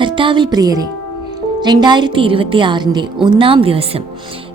കർത്താവിൽ പ്രിയരെ രണ്ടായിരത്തി ഇരുപത്തി ആറിന്റെ ഒന്നാം ദിവസം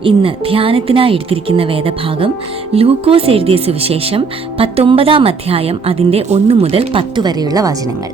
ഇന്ന് ധ്യാനത്തിനായി എടുത്തിരിക്കുന്ന വേദഭാഗം ലൂക്കോസ് എഴുതിയ സുവിശേഷം പത്തൊമ്പതാം അധ്യായം അതിന്റെ ഒന്ന് മുതൽ പത്ത് വരെയുള്ള വചനങ്ങൾ.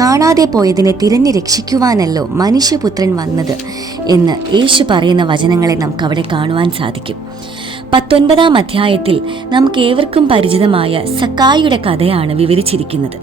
കാണാതെ പോയതിനെ തിരഞ്ഞു രക്ഷിക്കുവാനല്ലോ മനുഷ്യപുത്രൻ വന്നത് എന്ന് യേശു പറയുന്ന വചനങ്ങളെ നമുക്കവിടെ കാണുവാൻ സാധിക്കും. പത്തൊൻപതാം അധ്യായത്തിൽ നമുക്ക് ഏവർക്കും പരിചിതമായ സക്കായിയുടെ കഥയാണ് വിവരിച്ചിരിക്കുന്നത്.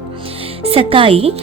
സക്കായി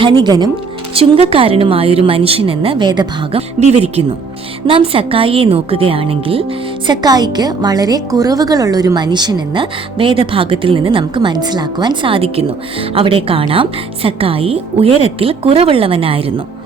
ധനികനും ചുങ്കക്കാരനുമായൊരു മനുഷ്യനെന്ന് വേദഭാഗം വിവരിക്കുന്നു. നാം സക്കായിയെ നോക്കുകയാണെങ്കിൽ സക്കായിക്ക് വളരെ കുറവുകളുള്ള ഒരു മനുഷ്യനെന്ന് വേദഭാഗത്തിൽ നിന്ന് നമുക്ക് മനസ്സിലാക്കുവാൻ സാധിക്കുന്നു. അവിടെ കാണാം സക്കായി ഉയരത്തിൽ കുറവുള്ളവനായിരുന്നു.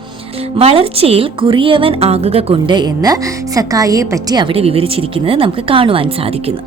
വളർച്ചയിൽ കുറിയവൻ ആകുക കൊണ്ട് എന്ന് സക്കായിയെ പറ്റി അവിടെ വിവരിച്ചിരിക്കുന്നത് നമുക്ക് കാണുവാൻ സാധിക്കുന്നു.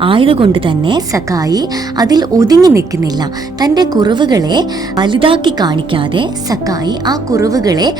ആയതുകൊണ്ട് തന്നെ സക്കായി അതിൽ ഒതുങ്ങി നിൽക്കുന്നില്ല. തന്റെ കുറവുകളെ വലുതാക്കി കാണിക്കാതെ സക്കായി ആ കുറവുകളെ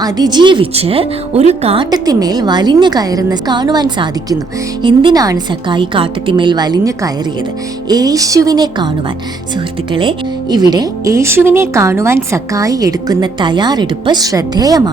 അതിജീവിച്ച് ഒരു കാട്ടത്തിമേൽ വലിഞ്ഞു കയറുന്ന കാണുവാൻ സാധിക്കുന്നു. എന്തിനാണ് സക്കായി കാട്ടത്തിമേൽ വലിഞ്ഞു കയറിയത്? യേശുവിനെ കാണുവാൻ. സുഹൃത്തുക്കളെ ഇവിടെ യേശുവിനെ കാണുവാൻ സക്കായി എടുക്കുന്ന തയ്യാറെടുപ്പ് ശ്രദ്ധേയമാണ്.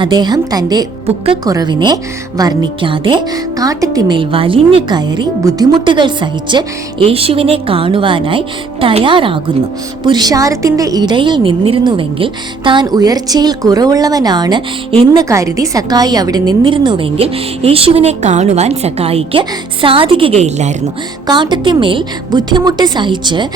അദ്ദേഹം തന്റെ പുക്കക്കുറവിനെ വർണിക്കാതെ കാട്ടത്തിമേൽ വലിഞ്ഞു കയറി ബുദ്ധിമുട്ടുകൾ സഹിച്ച് യേശുവിനെ കാണുവാനായി തയ്യാറാകുന്നു. പുരുഷാരത്തിന്റെ ഇടയിൽ നിന്നിരുന്നുവെങ്കിൽ താൻ ഉയർച്ചയിൽ കുറവുള്ളവനാണ് എന്ന് കരുതി സക്കായി അവിടെ നിന്നിരുന്നുവെങ്കിൽ യേശുവിനെ കാണുവാൻ സക്കായിക്ക് സാധിക്കുകയില്ലായിരുന്നു. കാട്ടത്തിമേൽ ബുദ്ധിമുട്ട് സഹിച്ച്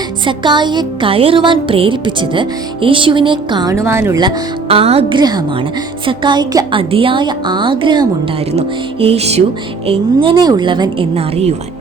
സക്കായിയെ കയറുവാൻ പ്രേരിപ്പിച്ചത് യേശുവിനെ കാണുവാനുള്ള ആഗ്രഹമാണ്. സക്കായിക്ക് അതിയായ ആഗ്രഹമുണ്ടായിരുന്നു. യേശു എങ്ങനെയുള്ളവൻ എന്നറിയുവാൻ.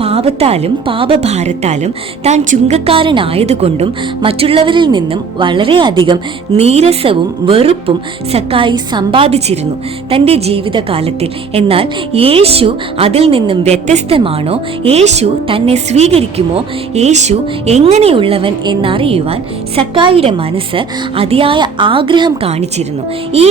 പാപത്താലും പാപഭാരത്താലും താൻ ചുങ്കക്കാരനായതുകൊണ്ടും മറ്റുള്ളവരിൽ നിന്നും വളരെയധികം നീരസവും വെറുപ്പും സക്കായി സമ്പാദിച്ചിരുന്നു തന്റെ ജീവിതകാലത്തിൽ. എന്നാൽ യേശു അതിൽ നിന്നും വ്യത്യസ്തമാണോ? യേശു തന്നെ സ്വീകരിക്കുമോ? യേശു എങ്ങനെയുള്ളവൻ എന്നറിയുവാൻ സക്കായിയുടെ മനസ്സ് അതിയായ ആഗ്രഹം കാണിച്ചിരുന്നു. ഈ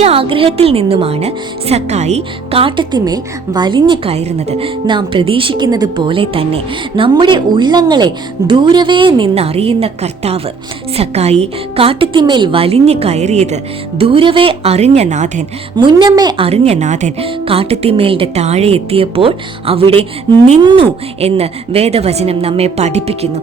ആഗ്രഹത്തിൽ നിന്നുമാണ് സക്കായി കാട്ടത്തിമേൽ വലിഞ്ഞു കയറുന്നത്. നാം പ്രതീക്ഷിക്കുന്നത് പോലെ തന്നെ നമ്മുടെ ഉള്ളങ്ങളെ ദൂരവേ നിന്ന് അറിയുന്ന കർത്താവ്. സക്കായി കാട്ടത്തിന്മേൽ വലിഞ്ഞു കയറിയത് ദൂരവേ അറിഞ്ഞ നാഥൻ മുന്നമ്മേ അറിഞ്ഞ നാഥൻ കാട്ടത്തിന്മേലിന്റെ താഴെ എത്തിയപ്പോൾ അവിടെ നിന്നു എന്ന് വേദവചനം നമ്മെ പഠിപ്പിക്കുന്നു.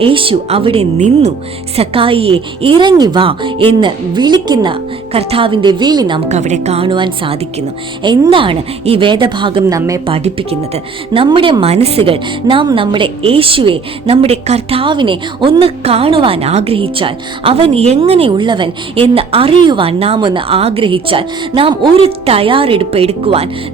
യേശു അവിടെ നിന്നു. സക്കായിയെ ഇറങ്ങി വാ എന്ന് വിളിക്കുന്ന കർത്താവിന്റെ വിളി നമുക്ക് അവിടെ കാണുവാൻ സാധിക്കുന്നു. എന്താണ് ഈ വേദഭാഗം നമ്മെ പഠിപ്പിക്കുന്നത്? നമ്മുടെ മനസ്സുകൾ നാം നമ്മുടെ യേശുവെ നമ്മുടെ കർത്താവിനെ ഒന്ന് കാണുവാൻ ആഗ്രഹിച്ചാൽ അവൻ എങ്ങനെയുള്ളവൻ എന്ന് അറിയുവാൻ നാം ഒന്ന് ആഗ്രഹിച്ചാൽ നാം ഒരു തയ്യാറെടുപ്പ് എടുക്കുവാൻ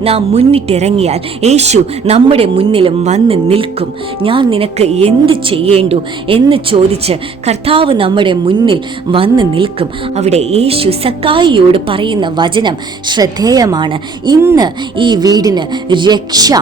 നാം മുന്നിട്ടിറങ്ങിയാൽ യേശു നമ്മുടെ മുന്നിലും വന്ന് നിൽക്കും. ഞാൻ നിനക്ക് എന്ത് ചെയ്യേണ്ടു എന്ന് ചോദിച്ച് കർത്താവ് നമ്മുടെ മുന്നിൽ വന്ന് നിൽക്കും. അവിടെ യേശു സക്കായിയോട് പറയുന്ന വചനം ശ്രദ്ധേയമാണ്. ഇന്ന് ഈ വീടിന് രക്ഷ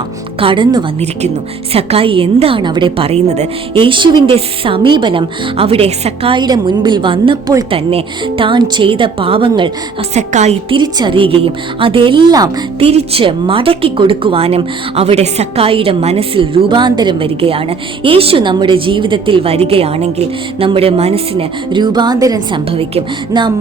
കടന്നു വന്നിരിക്കുന്നു. സക്കായി എന്താണ് അവിടെ പറയുന്നത്? യേശുവിന്റെ സമീപനം അവിടെ സക്കായിയുടെ മുൻപിൽ വന്നപ്പോൾ തന്നെ താൻ ചെയ്ത പാപങ്ങൾ സക്കായി തിരിച്ചറിയുകയും അതെല്ലാം തിരിച്ച് മടക്കി കൊടുക്കുവാനും അവിടെ സക്കായിയുടെ മനസ്സിൽ രൂപാന്തരം വരികയാണ്. യേശു നമ്മുടെ ജീവിതത്തിൽ വരികയാണെങ്കിൽ നമ്മുടെ മനസ്സിന് രൂപാന്തരം സംഭവിക്കും. നാം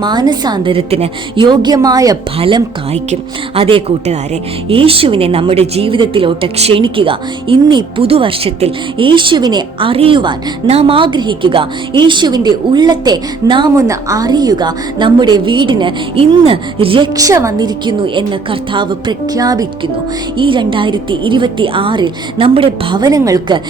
മാനസാന്തരത്തിന് യോഗ്യമായ ഫലം കായ്ക്കും. അതേ കൂട്ടുകാരെ യേശുവിനെ നമ്മുടെ ജീവിതത്തിലോട്ട് ക്ഷണിക്കുക. ഇന്ന് പുതുവർഷത്തിൽ യേശുവിനെ അറിയുവാൻ നാം ആഗ്രഹിക്കുക. യേശുവിന്റെ ഉള്ളത്തെ നാം ഒന്ന് അറിയുക. നമ്മുടെ വീടിന് ഇന്ന് രക്ഷ വന്നിരിക്കുന്നു എന്ന് കർത്താവ് പ്രഖ്യാപിക്കുന്നു. ഈ രണ്ടായിരത്തി ഇരുപത്തി ആറിൽ നമ്മുടെ ഭവനങ്ങൾക്ക്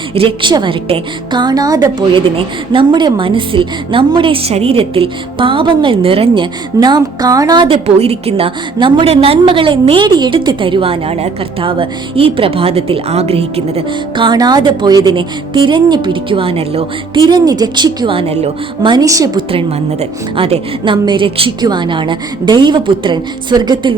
രക്ഷ വരട്ടെ. കാണാതെ പോയതിനെ നമ്മുടെ മനസ്സിൽ നമ്മുടെ ശരീരത്തിൽ പാപങ്ങൾ നിറഞ്ഞ് നാം കാണാതെ പോയിരിക്കുന്ന നമ്മുടെ നന്മകളെ നേടിയെടുത്ത് തരുവാനാണ് കർത്താവ് ഈ പ്രഭാതത്തിൽ ആഗ്രഹിക്കുന്നത്. കാണാതെ പോയതിനെ തിരഞ്ഞു പിടിക്കുവാനല്ലോ തിരഞ്ഞു രക്ഷിക്കുവാനല്ലോ മനുഷ്യപുത്രൻ വന്നത്. അതെ നമ്മെ രക്ഷിക്കുവാനാണ് ദൈവപുത്രൻ സ്വർഗത്തിൽ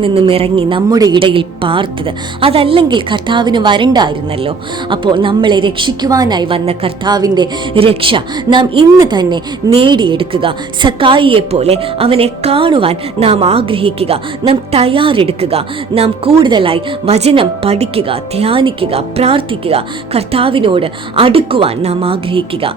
നിന്നും ഇറങ്ങി നമ്മുടെ ഇടയിൽ പാർത്തത്. അതല്ലെങ്കിൽ കർത്താവിന് വരണ്ടായിരുന്നല്ലോ. അപ്പോൾ നമ്മളെ രക്ഷിക്കുവാനായി വന്ന കർത്താവിന്റെ രക്ഷ നാം ഇന്ന് തന്നെ നേടിയെടുക്കുക. സക്കായിയെ പോലെ അവനെ കാണുവാൻ നാം ആഗ്രഹിക്കുക. നാം തയ്യാറെടുക്കുക. നാം കൂടുതലായി വചനം പഠിക്കുക ധ്യാനിക്കുക പ്രാർത്ഥിക്കുക കർത്താവിനോട് അടുക്കുവാൻ നാം ആഗ്രഹിക്കുക.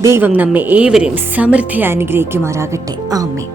ദൈവം നമ്മെ ഏവരെയും സമൃദ്ധി അനുഗ്രഹിക്കുമാറാകട്ടെ. ആമേ